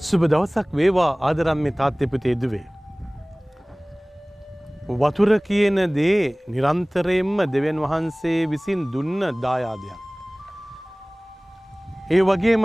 සුබ දවසක් වේවා ආදරම් මේ තාත්්‍යපතේ දුවේ. වතුර කියන දේ නිරන්තරයෙන්ම දෙවන් වහන්සේ විසින් දුන්න දායාදයක්. ඒ වගේම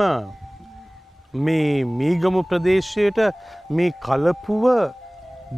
මේ මීගමු ප්‍රදේශයට මේ කලපුව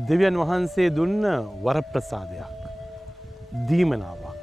දෙවියන් වහන්සේ දුන්න වරප්‍රසාදයක්. දීමනාවක්.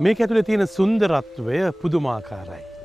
මේ ඇතුළ තියෙන සුන්දරත්වය පුදුමාකාරයි.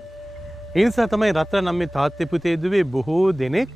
එනිසා තමයි රත්‍ර නම් මේ තාත්්‍යපුතේදුවේ බොහෝ දෙනෙක්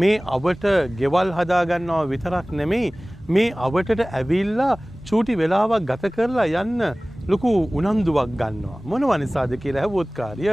මේ අවට ගෙවල් හදාගන්නවා විතරක් නෙමෙයි මේ අවටට ඇවිල්ලා චූටි වෙලාවක් ගත කරලා යන්න ලොකු උනන්දුවක් ගන්නවා. මොනව නිසාද කියලා හැවොත්කාරය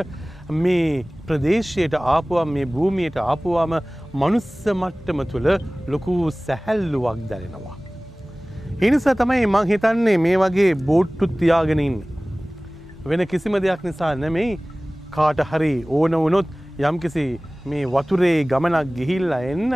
මේ ප්‍රදේශයට ආපුවම් මේ භූමියයට ආපුවාම මනුස්ස මට්ටම තුළ ලොකු සැහැල්ලුවක් දැනෙනවා. එනිසා තමයි මං හිතන්නේ මේ වගේ බෝට්ටුත් තියාගෙනින් වෙන කිසිම දෙයක් නිසා නෙමෙයි කාට හරි ඕන වුණොත් යම්කිසි මේ වතුරේ ගමනක් ගිහිල්ලා එන්න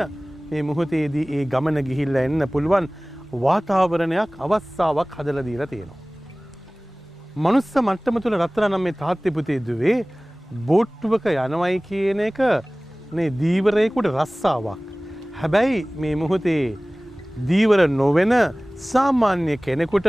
මේ මුහොතේදී ඒ ගමන ගිහිල්ලා එන්න පුළුවන් වාතාවරණයක් අවස්සාාවක් හදල දීලා තියෙනවා. මනුස්ස මට්ටම තුළ රත්තර නම් මේ තාත්්‍යපුතේ දුවේ බෝට්ටුවක යනවයි කියන එක දීවරයකුට රස්සාාවක්. හැබැයි මේ මුහොතේ දීවර නොවෙන සාමාන්‍ය කෙනෙකුට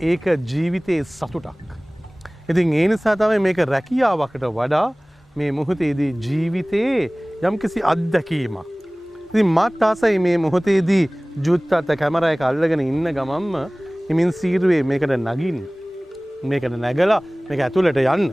ඒක ජීවිතයේ සතුටක්. ඉතින් ඒ නිසා තමයි මේක රැකියාවකට වඩා මේ මුහොතේදී ජීවිතයේ යම්කිසි අත්දැකීමක්. ඉතින් මත් ආසයි මේ මොහොතේදී ජුත්තත්ත කැමරය කල්ලගෙන ඉන්න ගමම්ම හිමින් සීරුවේ මේකට නගින් මේකට නැගලා මේක ඇතුළට යන්න.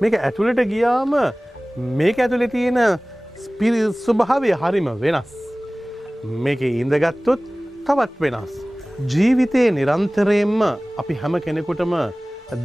මේක ඇතුළට ගියාම මේක ඇතුළෙ තියෙන ස්පිරි ස්වභාවය හරිම වෙනස්. මේක ඉඳගත්තොත් තවත් වෙනස්. ජීවිතයේ නිරන්තරයෙන්ම අපි හැම කෙනෙකුටම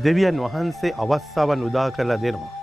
දෙවියන් වහන්සේ අවස්සාවන් උදා කරලා දෙනවා.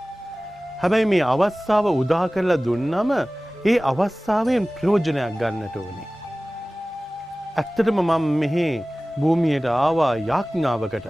හැබැයි මේ අවස්සාව උදා කරලා දුන්නම ඒ අවස්සාාවෙන් ප්‍රයෝජනයක් ගන්නට ඕනේ. ඇත්තටම මම මෙහි භූමියයට ආවා යාඥාවකට.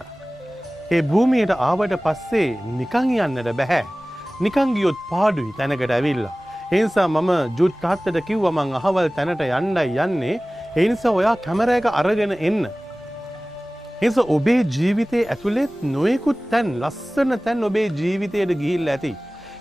ඒ භූමියයට ආවට පස්සේ නිකං යන්නට බැහැ. නිකං ගියොත් පාඩුයි තැනකට ඇවිල්ලා. ඒනිසා මම ජුත් තාත්තට කිව්ව මං අහවල් තැනට යන්ඩයි යන්නේ එනිසා ඔයා කැමර එක අරගෙන එන්න. එස ඔබේ ජීවිතය ඇතුළෙත් නොයෙකුත් තැන් ලස්සන තැන් ඔබේ ජීවිතයට ගිහිල් ඇති.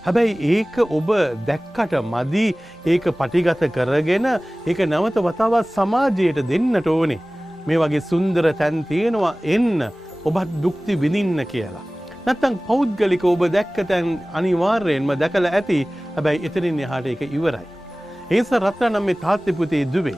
හැබැයි ඒක ඔබ දැක්කට මදී ඒක පටිගත කරගෙන ඒක නැවත වතාවත් සමාජයට දෙන්නට ඕනේ. මේ වගේ සුන්දර තැන් තියෙනවා එන්න ඔබත් දුක්ති විඳින්න කියලා. නැත්තං පෞද්ගලික ඔබ දැක්ක තැන් අනිවාර්යෙන්ම දැකල ඇති හැබැයි එතරින් එහාට එක ඉවරයි. ඒස රත්ත නම් මේ තාත්්‍යපුතේ දුවේ.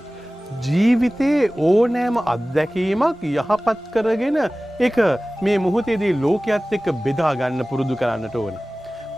ජීවිතයේ ඕනෑම අත්දැකීමක් යහපත් කරගෙන එක මේ මුහතේදී ලෝකයක්ත් එක්ක බෙදාගන්න පුරුදු කරන්නට ඕන.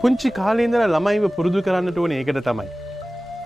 පුංචි කාලේන්දර ළමයිව පුරුදු කරන්නට ඕන ඒකට තමයි.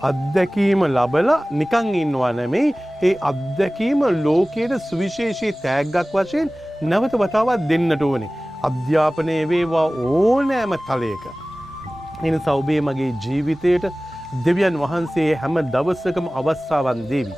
අත්දැකීම ලබල නිකං ඉන්නවා නෙමෙයි ඒ අත්දැකීම ලෝකයට සුවිශේෂී තෑග්ගක් වශයෙන් නැවත වතාවත් දෙන්නට ඕනේ. අධ්‍යාපනය වේවා ඕනෑම තලයක. එනි සෞබේ මගේ ජීවිතයට දෙවියන් වහන්සේ හැම දවස්සකම අවස්ථාවන් දේවි.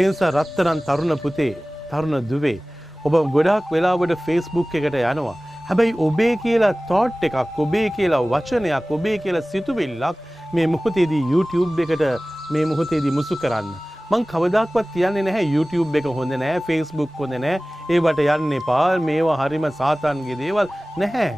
එනිසා රත්තරන් තරුණ පුතේ තරුණ දුවේ. ඔබ ගොඩක් වෙලාවට ෆේස්බුක් එකට යනවා. හැබැයි ඔබේ කියලා තෝට් එකක් ඔබේ කියලා වචනයක් ඔබේ කියලා සිතුවිල්ලක් මේ මොහොතේදී YouTube එකට මේ මොහොතේදී මුසු කරන්න. මං කවදක්වත් තියන්නේ නැහැ YouTube එක හොඳ නෑ ෆස්බුක් හොඳ නෑ ඒවට යන්න එපා මේවා හරිම සාතන්ගේ දේවල් නැහැ.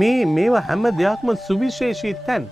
මේ මේවා හැම දෙයක්ම සුවිශේෂී තැන්.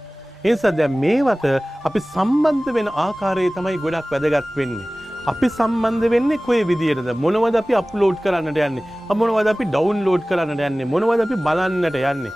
ඒසා දැ මේවට අපි සම්බන්ධ වෙන ආකාරයේ තමයි ගොඩක් වැදගත් වෙන්නේ. අපි සම්බන්ධ වෙන්න කොයි විදියටද මොනවද අපි අප්ලෝඩ් කරන්නට යන්නේ මොනවද අපි ඩවන්ලෝඩ් කරන්නට යන්නේ මොනවද අපි බලන්නට යන්නේ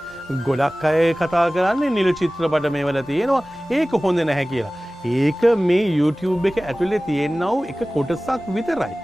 ගොඩක් අය කතා කරන්නේ නිල චිත්‍රපට මේ වල තියෙනවා ඒක හොඳ නැහැ කියලා. ඒක මේ YouTube එක ඇතුළේ තියෙන්නව එක කොටසක් විතරයි.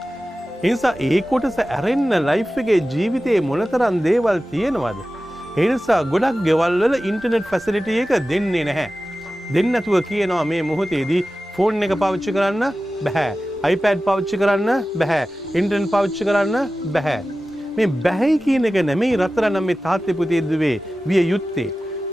එනිසා ඒ කොටස ඇරෙන්න ලයිෆ් එකේ ජීවිතයේ මොනතරම් දේවල් තියෙනවද. එනිසා ගොඩක් ගෙවල්වල ඉන්ටර්නෙට් ෆැසිලිටිය එක දෙන්නේ නැහැ. දෙන්නතුව කියනවා මේ මොහොතේදී ෆෝන් එක පාවිච්චි කරන්න බැහැ. iPad පවිච්චි කරන්න බැහැ ඉන්ටන් පවිච්චි කරන්න බැහැ. මේ බැහැයි කියන එක නැමේ රතරනම් මේ තාත්්‍යපුතියදවේ විය යුත්තේ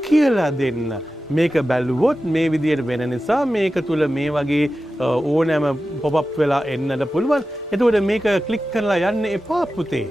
කියලා දෙන්න. මේක බැලුවොත් මේ විදියට වෙන නිසා මේක තුළ මේ වගේ ඕනෑම පොපප් වෙලා එන්නට පුළුවන් එතුවට මේක කලික් කරලා යන්න එපා පුතේ.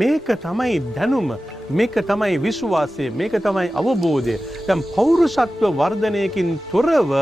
මේක තමයි දැනුම මේක තමයි විශ්වාසය මේක තමයි අවබෝධය දැම් පෞරුෂත්ව වර්ධනයකින් තොරව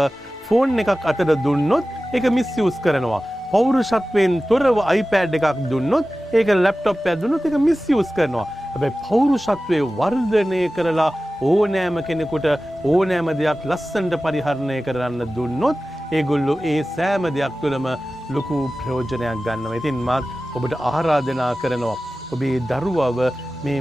ෆෝන් එකක් අතට දුන්නොත් එක මිස්සියස් කරනවා. පෞරුෂත්වයෙන් තොරව iPad එකක් දුන්නොත් ඒක ලැප්ටොප් ඇදුනොත් එක මිස්සියස් කරනවා. හැබැයි පෞරුෂත්වය වර්ධනය කරලා ඕනෑම කෙනෙකුට ඕනෑම දෙයක් ලස්සන්ට පරිහරණය කරන්න දුන්නොත් ඒගොල්ලු ඒ සෑම දෙයක් තුළම ලොකු ප්‍රයෝජනයක් ගන්නවා. ඉතින් මාත් ඔබට ආරාධනා කරනවා. ඔබේ දරුවව මේ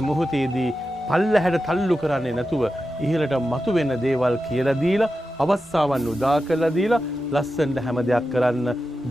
මොහොතේදී පල්ලහැට තල්ලු කරන්නේ නැතුව ඉහලට මතු වෙන දේවල් කියලා දීලා අවස්ථාවන් උදා කරලා දීලා ලස්සන්ට හැම දෙයක් කරන්න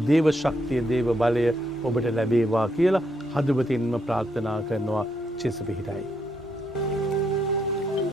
දේව ශක්තිය දේව බලය ඔබට ලැබේවා කියලා හදවතින්ම ප්‍රාර්ථනා කරනවා cheers to be hidai